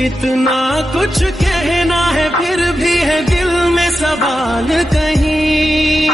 कितना कुछ कहना है, फिर भी है दिल में सवाल कहीं।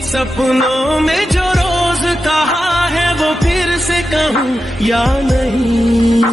सपनों में जो रोज कहा है, वो फिर से कहूँ या नहीं।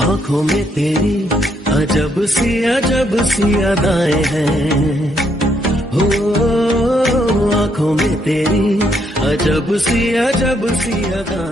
आँखों में तेरी अजब सी अजब सी अदाएँ हैं। हो, आँखों में तेरी अजब सी अजब सी अदाएँ